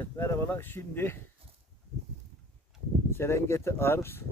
Evet merhabalar. Şimdi Serengeti Arms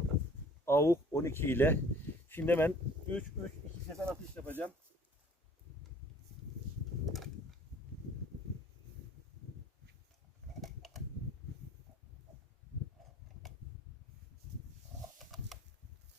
Avuk 12 ile şimdi hemen 3 3 2 sefer atış yapacağım.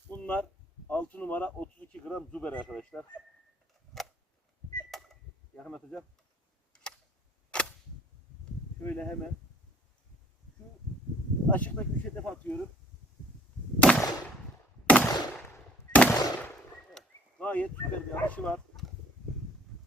Bunlar 6 numara 32 gram zuber arkadaşlar. Yakın atacağım. Şöyle hemen şu açıktaki üç hedef atıyorum. Evet, gayet süper bir atışı var.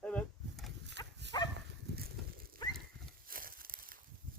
Evet.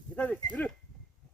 Git hadi yürü.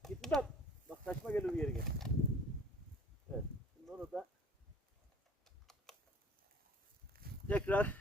Git buradan. Bak saçma gelir bir yere gel. Evet. Şimdi onu da tekrar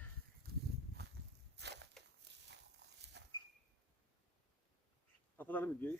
Apa dalam dia?